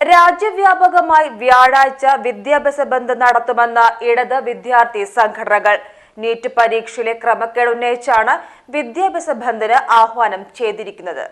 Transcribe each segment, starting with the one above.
രാജ്യവ്യാപകമായി വ്യാഴാഴ്ച വിദ്യാഭ്യാസ ബന്ദ് നടത്തുമെന്ന ഇടത് വിദ്യാർത്ഥി സംഘടനകൾ. നീറ്റ് പരീക്ഷയിലെ ക്രമക്കേട് ഉന്നയിച്ചാണ് വിദ്യാഭ്യാസ ബന്ദിന് ആഹ്വാനം ചെയ്തിരിക്കുന്നത്.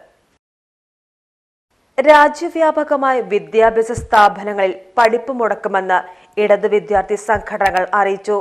രാജ്യവ്യാപകമായി വിദ്യാഭ്യാസ സ്ഥാപനങ്ങളിൽ പഠിപ്പ് മുടക്കുമെന്ന് ഇടത് വിദ്യാർത്ഥി സംഘടനകൾ അറിയിച്ചു.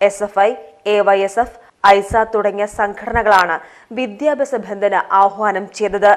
S F I A Y S F AISA തുടങ്ങിയ സംഘടനകളാണ് വിദ്യാഭ്യാസ ബന്ദിന് ആഹ്വാനം ചെയ്തത്.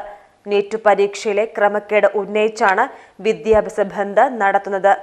നീറ്റ് പരീക്ഷയിലെ ക്രമക്കേട് ഉന്നയിച്ചാണ് വിദ്യാഭ്യാസ ബന്ദ് നടത്തുന്നത്.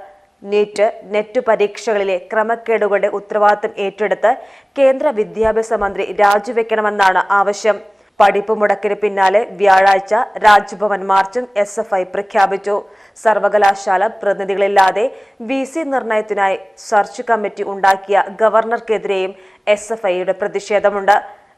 നീറ്റ് നെറ്റ് പരീക്ഷകളിലെ ക്രമക്കേടുകളുടെ ഉത്തരവാദിത്തം ഏറ്റെടുത്ത് കേന്ദ്ര വിദ്യാഭ്യാസ മന്ത്രി രാജിവെക്കണമെന്നാണ് ആവശ്യം. പഠിപ്പ് മുടക്കിന് പിന്നാലെ വ്യാഴാഴ്ച രാജ്ഭവൻ മാർച്ചും എസ് എഫ് ഐ പ്രഖ്യാപിച്ചു. സർവകലാശാല പ്രതിനിധികളില്ലാതെ വി സി നിർണയത്തിനായി സെർച്ച് കമ്മിറ്റി ഉണ്ടാക്കിയ ഗവർണർക്കെതിരെയും എസ് എഫ് ഐയുടെ പ്രതിഷേധമുണ്ട്.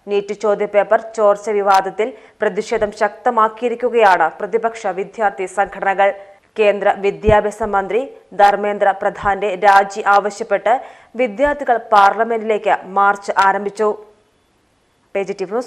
നീറ്റ് ചോദ്യപേപ്പർ ചോർച്ച വിവാദത്തിൽ പ്രതിഷേധം ശക്തമാക്കിയിരിക്കുകയാണ് പ്രതിപക്ഷ വിദ്യാർത്ഥി സംഘടനകൾ. കേന്ദ്ര വിദ്യാഭ്യാസ മന്ത്രി ധർമ്മേന്ദ്ര പ്രധാന്റെ രാജി ആവശ്യപ്പെട്ട് വിദ്യാർത്ഥികൾ പാർലമെന്റിലേക്ക് മാർച്ച് ആരംഭിച്ചു.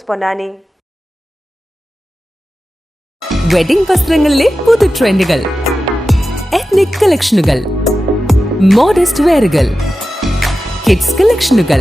പൊന്നാനി. വെഡിംഗ് വസ്ത്രങ്ങളിലെ പുതു ട്രെൻഡുകൾ എത്നിക് കളക്ഷനുകൾ മോഡസ്റ്റ് വെയറുകൾ കിഡ്സ് കളക്ഷനുകൾ